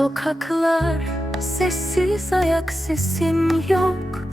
Sokaklar sessiz ayak sesim yok.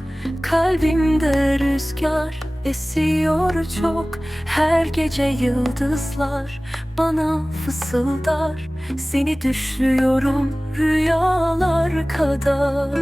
Kalbimde rüzgar esiyor çok. Her gece yıldızlar bana fısıldar. Seni düşlüyorum rüyalar kadar.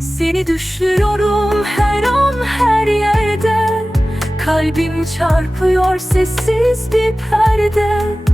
Seni düşlüyorum her an her yerde. Kalbim çarpıyor sessiz bir perde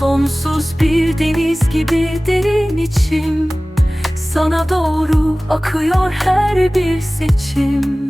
Sonsuz bir deniz gibi derin içim. Sana doğru akıyor her bir seçim.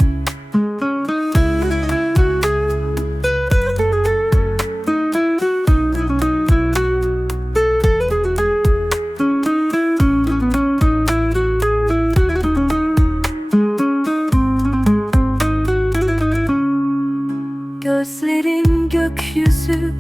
Gözlerin gökyüzü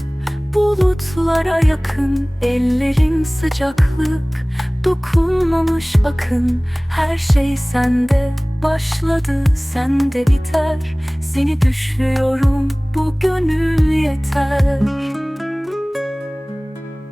bulutlara yakın Ellerin sıcaklık. Dokunmamış akın Her şey sende. Başladı sende biter. Seni düşlüyorum bu gönül yeter.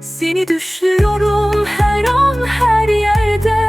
Seni düşlüyorum her an her yerde.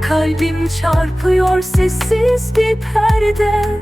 Kalbim çarpıyor sessiz bir perde.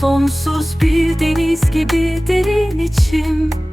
Sonsuz bir deniz gibi derin içim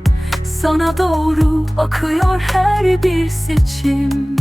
Sana doğru akıyor her bir seçim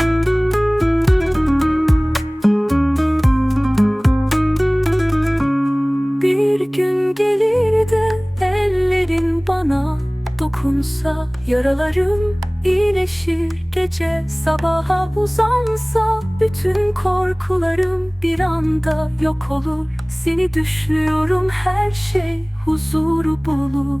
dokunsa Yaralarım iyileşir. Gece sabaha uzansa Bütün korkularım bir anda yok olur. Seni düşlüyorum her şey huzuru bulur.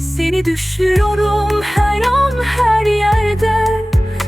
Seni düşlüyorum her an her yerde.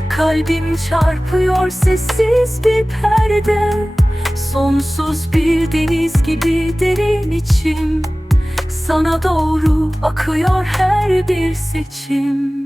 Kalbim çarpıyor sessiz bir perde. Sonsuz bir deniz gibi derin içim Sana doğru akıyor her bir seçim.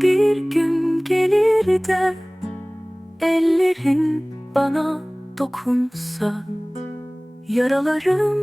Bir gün gelir de ellerin bana dokunsa Yaralarım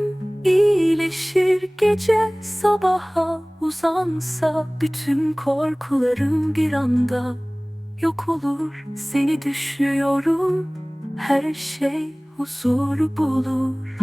iyileşir gece sabaha uzansa Bütün korkularım bir anda yok olur. Seni düşlüyorum her şey huzur bulur.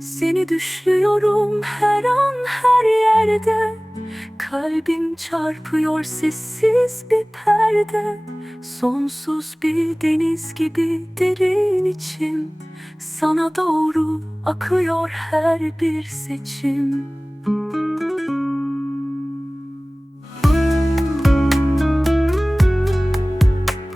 Seni düşlüyorum her an her yerde Kalbim çarpıyor sessiz bir perde. Sonsuz bir deniz gibi derin içim. Sana doğru akıyor her bir seçim